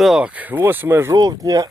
Так, 8 жовтня.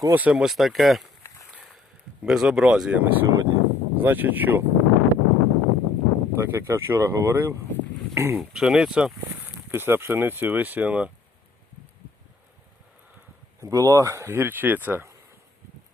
Косимо ось таке безобразія ми сьогодні. Значить що? Так як я вчора говорив, пшениця після пшениці висіяна. Була гірчиця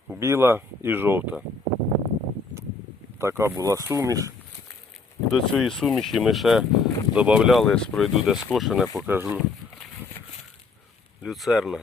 біла і жовта. Така була суміш. До цієї суміші ми ще додавали, пройду де скошене, покажу. Люцерна.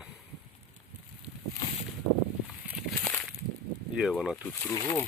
Є вона тут кругом.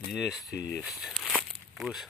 Єсть і єсть. Ось.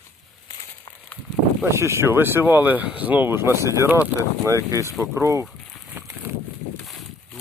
Значить що, висівали знову ж на сідірати, на якийсь покров.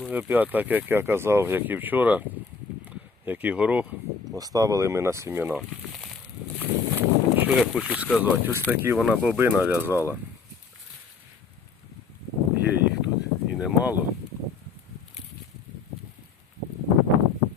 Ну і опять, так як я казав, як і вчора, як і горох, оставили ми на сім'яна. Що я хочу сказати? Ось такі вона боби нав'язала. Є їх тут і немало.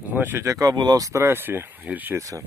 Значить, яка була в стресі гірчиця?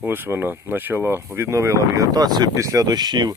Ось вона почала, відновила вегетацію після дощів.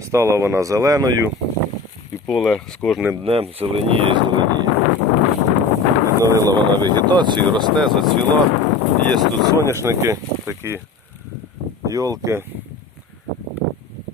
Стала вона зеленою і поле з кожним днем зеленіє і зеленіє. Відновила вона вегетацію, росте, зацвіла. Є тут соняшники, такі йолки.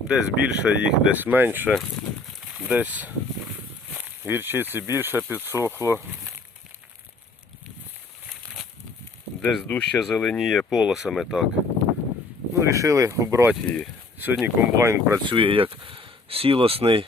Десь більше їх, десь менше, десь гірчиці більше підсохло. Десь дужче зеленіє полосами так. Ну, рішили обрати її. Сьогодні комбайн працює як сілосний.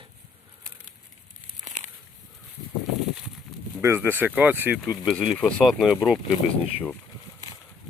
Без десикації, тут без гліфосатної обробки, без нічого.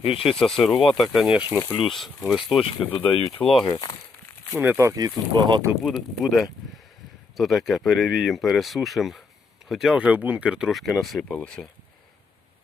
Гірчиця сирувата, звісно, плюс листочки додають влаги. Ну не так її тут багато буде. То таке перевіємо, пересушимо. Хоча вже в бункер трошки насипалося.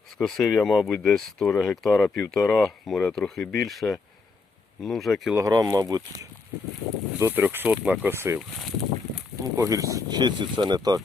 Скосив я, мабуть, десь теж гектара півтора, може трохи більше. Ну, вже кілограм, мабуть, до 300 накосив. Ну, по це не так.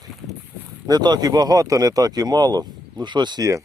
Не так і багато, не так і мало. Ну щось є.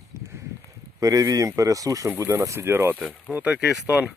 Перевіємо, пересушимо, буде насідірати. Ну такий стан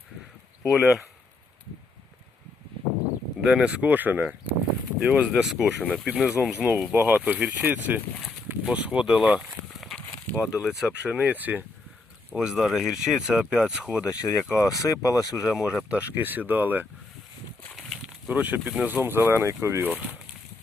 поля, де не скошене. І ось де скошене. Під низом знову багато гірчиці. Посходила падалиця пшениці. Ось навіть гірчиця опять сходить, яка осипалась вже, може пташки сідали. Коротше, під низом зелений ковір.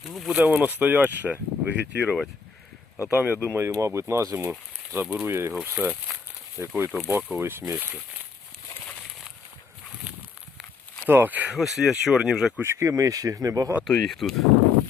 Ну, буде воно стоять ще, вегетувати. А там, я думаю, мабуть, на зиму заберу я його все якою-то баковою смістю. Так, ось є чорні вже кучки миші, небагато їх тут.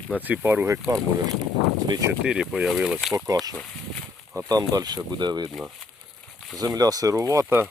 На ці пару гектар, може 3-4 появилось поки що. А там далі буде видно. Земля сирувата.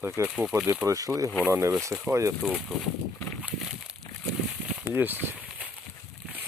Так як опади пройшли, вона не висихає толком. Є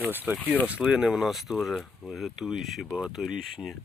ось такі рослини в нас теж вегетуючі, багаторічні.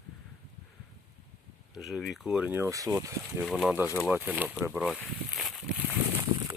Живі корні осот, його треба желательно прибрати.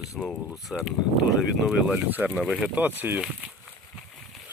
Знову люцерна. Теж відновила люцерна вегетацію.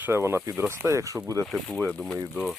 Ще вона підросте, якщо буде тепло, я думаю, до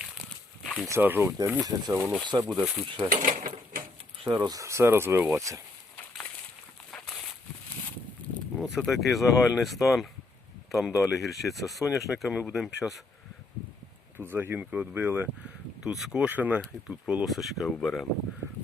кінця жовтня місяця воно все буде тут ще, ще роз, все розвиватися. Ну, це такий загальний стан. Там далі гірчиця з соняшниками будемо зараз. Тут загінку відбили, тут скошене і тут полосочка уберемо.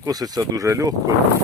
Коситься дуже легко.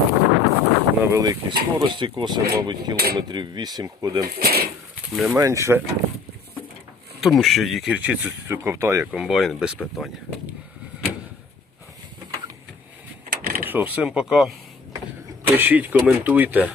На великій скорості косимо, мабуть, кілометрів 8 ходимо не менше. Тому що її гірчицю цю ковтає комбайн без питань. Ну що, всім пока. Пишіть, коментуйте.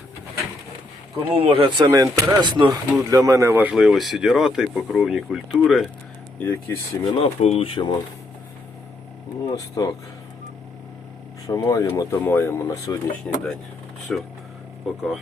Кому може це не інтересно, ну для мене важливо сідірати, покровні культури, якісь сімена получимо. Ну ось так. Що маємо, то маємо на сьогоднішній день. Все, пока.